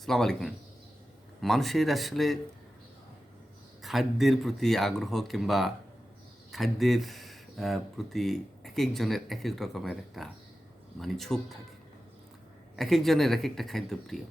সালাম আলাইকুম। মানুষের আসলে খাদ্যের প্রতি আগ্রহ কিংবা খাদ্যের প্রতি এক একজনের এক এক রকমের একটা মানে ঝোঁক থাকে। এক একজনের এক একটা খাদ্য প্রিয়।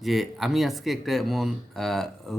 যে আমি আজকে একটা এমন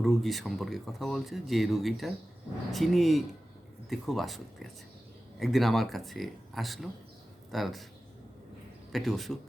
রুগী সম্পর্কে কথা বলছি, যে রুগীটা চিনিতে খুব আসক্তি আছে। একদিন আমার কাছে আসলো, তার পেটে অসুখ।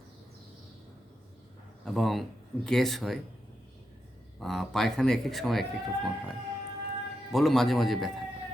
এবং গ্যাস হয় পায়খানা এক এক সময় এক এক রকম হয়। বলল মাঝে মাঝে ব্যথা করে।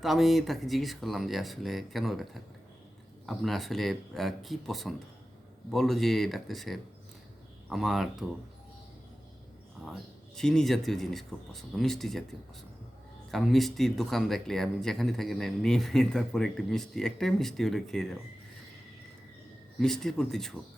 তো আমি তাকে জিজ্ঞেস করলাম যে আসলে কেন ব্যথা করে? আপনার আসলে কি পছন্দ? বলল যে ডাক্তার সাহেব, আমার তো চিনি জাতীয় জিনিস খুব পছন্দ, মিষ্টি জাতীয় পছন্দ। কারণ মিষ্টির দোকান দেখলে আমি যেখানে থাকি না, নেমে তারপরে একটি মিষ্টি, একটাই মিষ্টি হলে খেয়ে যাব। মিষ্টির প্রতি ঝোঁক।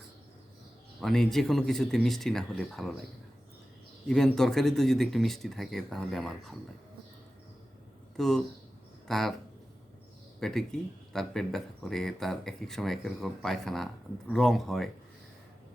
মানে যে কোনো কিছুতে মিষ্টি না হলে ভালো লাগে না। ইভেন তরকারিতেও যদি একটু মিষ্টি থাকে তাহলে আমার ভালো লাগে। তো তার পেটে কি? তার পেট ব্যথা করে, তার এক এক সময় এক রকম পায়খানা রং হয়,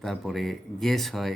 তারপরে গ্যাস হয়,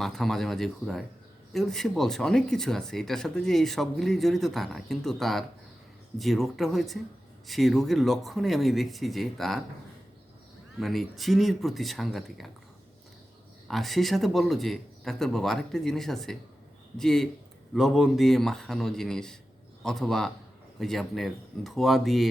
মাথা মাঝে মাঝে ঘুরায়। এগুলো সে বলছে, অনেক কিছু আছে। এটার সাথে যে এই সবগুলি জড়িত তা না, কিন্তু তার যে রোগটা হয়েছে, সেই রোগের লক্ষণে আমি দেখছি যে তার মানে চিনির প্রতি সাংঘাতিক আগ্রহ। আর সেই সাথে বলল যে ডাক্তারবাবু আরেকটা জিনিস আছে যে, লবণ দিয়ে মাখানো জিনিস অথবা ওই যে আপনার ধোয়া দিয়ে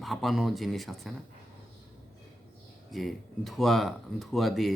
ভাপানো জিনিস আছে না? যে ধোয়া ধোয়া দিয়ে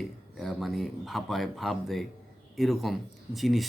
মানে ভাপায়, ভাপ দেয়, এরকম জিনিস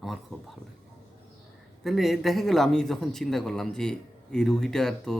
আমার খুব ভালো লাগে। তাহলে দেখা গেল, আমি যখন চিন্তা করলাম যে, এই রুগীটার তো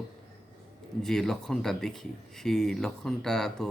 যে লক্ষণটা দেখি, সেই লক্ষণটা তো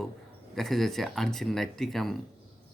দেখা যাচ্ছে আর্জেন নাইট্রিকাম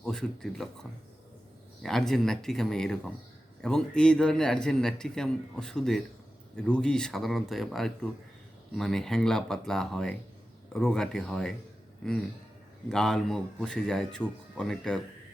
ওষুধটির লক্ষণ। আর্জেন নাইট্রিকামে এরকম। এবং এই ধরনের আর্জেন নাইট্রিকাম ওষুধের রুগী সাধারণত এবার একটু মানে হ্যাংলা পাতলা হয়, রোগাটে হয় গাল মুখ বসে যায়, চোখ অনেকটা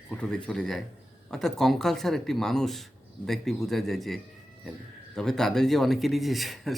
কোটরে চলে যায়। অর্থাৎ কঙ্কালসার একটি মানুষ দেখতে বোঝা যায় যে তবে তাদের যে অনেকেরই যে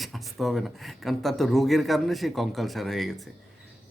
স্বাস্থ্য হবে না, কারণ তার তো রোগের কারণে সে কঙ্কালসার হয়ে গেছে।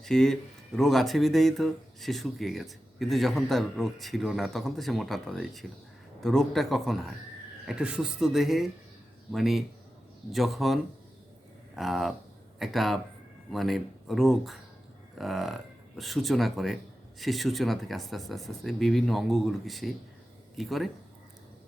সে রোগ আছে বিদেই তো সে শুকিয়ে গেছে। কিন্তু যখন তার রোগ ছিল না, তখন তো সে মোটা তাজাই ছিল। তো রোগটা কখন হয়? একটা সুস্থ দেহে মানে যখন একটা মানে রোগ সূচনা করে, সেই সূচনা থেকে আস্তে আস্তে আস্তে আস্তে বিভিন্ন অঙ্গগুলোকে সে কী করে?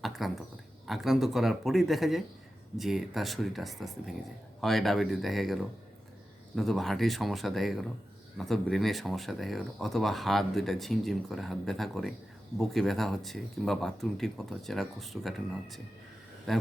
আক্রান্ত করে। আক্রান্ত করার পরেই দেখা যায় যে তার শরীরটা আস্তে আস্তে ভেঙে যায়। হয় ডায়াবেটিস দেখা গেল, নতুবা হার্টের সমস্যা দেখা গেল, নতুবা ব্রেনের সমস্যা দেখা গেল, অথবা হাত দুইটা ঝিমঝিম করে, হাত ব্যথা করে, বুকে ব্যথা হচ্ছে কিংবা বাথরুম ঠিক মতো হচ্ছে না, কোষ্ঠকাঠিন্য হচ্ছে।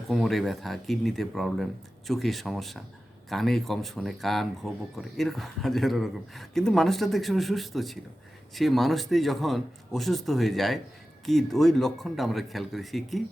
কোমরে ব্যথা, কিডনিতে প্রবলেম চোখের সমস্যা, কানে কম শোনে, কান ভো ভো করে, এরকম হাজারো রকম। কিন্তু মানুষটা তো একসময় সুস্থ ছিল। সেই মানুষটি যখন অসুস্থ হয়ে যায়, কি ওই লক্ষণটা আমরা খেয়াল করি, সে কি?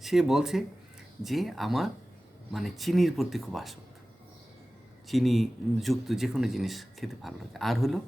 সে বলছে যে, আমার মানে চিনির প্রতি খুব আসক্ত। চিনি যুক্ত যে কোনো জিনিস খেতে ভালো লাগে। আর হলো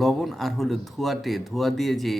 লবণ আর হলো ধোয়াটে, ধোয়া দিয়ে যে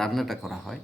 রান্নাটা করা হয়,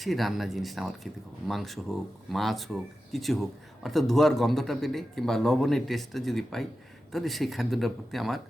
সেই রান্না জিনিসটা আমার খেতে খুব মাংস হোক, মাছ হোক, কিছু হোক, অর্থাৎ ধোয়ার গন্ধটা পেলে কিংবা লবণের টেস্টটা যদি পাই, তাহলে সেই খাদ্যটার প্রতি আমার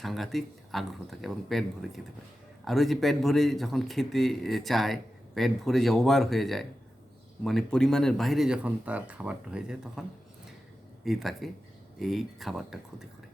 সাংঘাতিক আগ্রহ থাকে এবং পেট ভরে খেতে পাই আর ওই যে পেট ভরে যখন খেতে চায়, পেট ভরে যে ওভার হয়ে যায় মানে পরিমাণের বাইরে যখন তার খাবারটা হয়ে যায়, তখন এই তাকে এই খাবারটা ক্ষতি করে।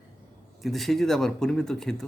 কিন্তু সে যদি আবার পরিমিত খেত,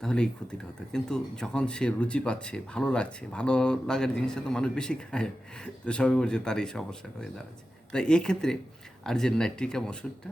তাহলে এই ক্ষতিটা হতো। কিন্তু যখন সে রুচি পাচ্ছে, ভালো লাগছে, ভালো লাগার জিনিসটা তো মানুষ বেশি খায়, তো সবাই বলছে, তার এই সমস্যাটা হয়ে দাঁড়াচ্ছে। তাই এক্ষেত্রে আর যে নাইট্রিকাম ওষুধটা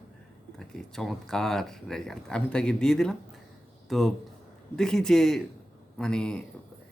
তাকে চমৎকার রেজাল্ট আমি তাকে দিয়ে দিলাম। তো দেখি যে মানে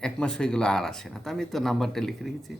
এক মাস হয়ে গেলো আর আসে না। তো আমি তো নাম্বারটা লিখে রেখেছি।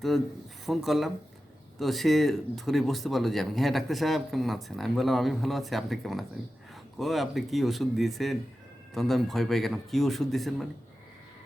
তো ফোন করলাম। তো সে ধরে বুঝতে পারল যে আমি হ্যাঁ ডাক্তার সাহেব, কেমন আছেন? আমি বললাম, আমি ভালো আছি, আপনি কেমন আছেন? ও আপনি কি ওষুধ দিয়েছেন? তখন তো আমি ভয় পাই কেন কী ওষুধ দিয়েছেন মানে?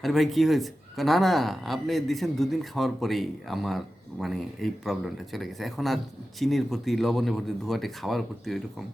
আরে ভাই, কী হয়েছে? না না, আপনি দিয়েছেন দুদিন খাওয়ার পরেই আমার মানে এই প্রবলেমটা চলে গেছে। এখন আর চিনির প্রতি, লবণের প্রতি, ধোয়াটে খাওয়ার প্রতি ওইরকম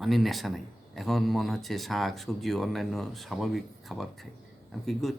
মানে নেশা নাই। এখন মনে হচ্ছে শাক, সবজি, অন্যান্য স্বাভাবিক খাবার খাই। আমি কি, গুড,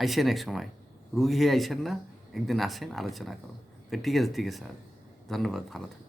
আইসেন এক সময়। রুগী হয়ে আইসেন না, একদিন আসেন, আলোচনা করো ঠিক আছে ঠিক আছে, স্যার। ধন্যবাদ ভালো থাকবেন।